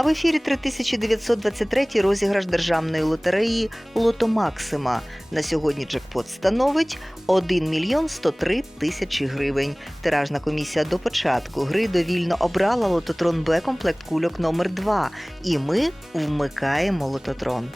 А в ефірі 3923 розіграш державної лотереї Лото Максима. На сьогодні джекпот становить 1 мільйон 103 тисячі гривень. Тиражна комісія до початку гри довільно обрала лототрон Б комплект кульок номер 2 І ми вмикаємо лототрон.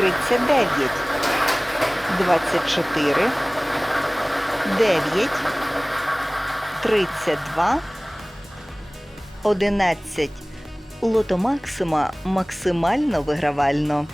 Тридцять дев'ять, двадцять чотири, дев'ять, тридцять два, одинадцять. Лото Максима максимально вигравально.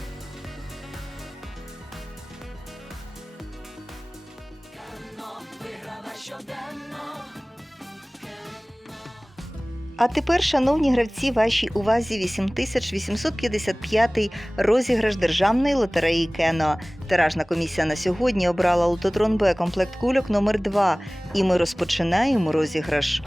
А тепер, шановні гравці, вашій увазі 8855 розіграш державної лотереї Кено. Тиражна комісія на сьогодні обрала лототрон Б комплект кульок номер 2 І ми розпочинаємо розіграш.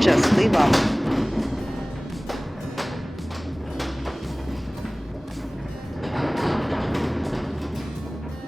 Щасти вам!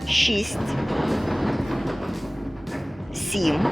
Шість. Сім.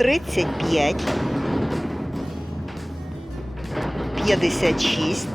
Тридцять п'ять. П'ятдесят шість.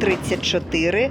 Тридцять чотири.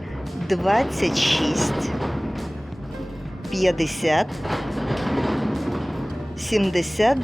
Двадцять шість. П'ятдесят. Сімдесят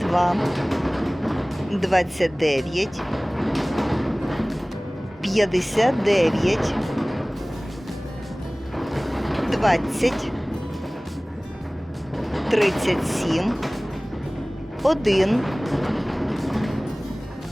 два. Двадцять дев'ять. П'ятдесят дев'ять. Двадцять. Тридцять сім. Один.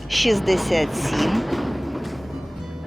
Шістдесят сім.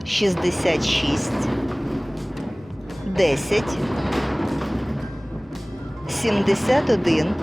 Шістдесят шість. Десять. Сімдесят один.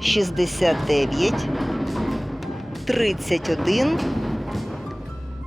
Шістдесят дев'ять. Тридцять один.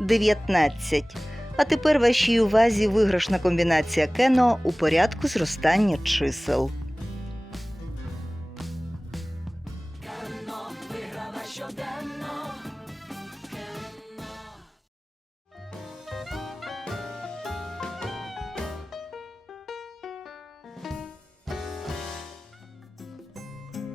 Дев'ятнадцять. А тепер вашій увазі виграшна комбінація Кено у порядку зростання чисел.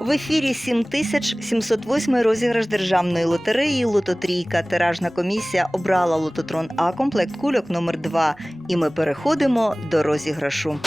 В ефірі 7708 розіграш державної лотереї Лототрійка. Тиражна комісія обрала лототрон А комплект кульок номер 2 І ми переходимо до розіграшу.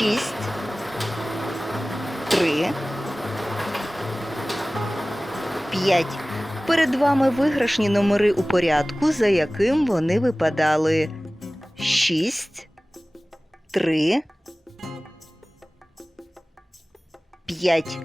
Шість. Три. П'ять. Перед вами виграшні номери у порядку, за яким вони випадали. Шість, три, п'ять.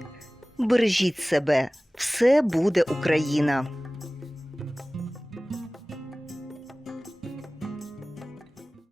Бережіть себе. Все буде Україна.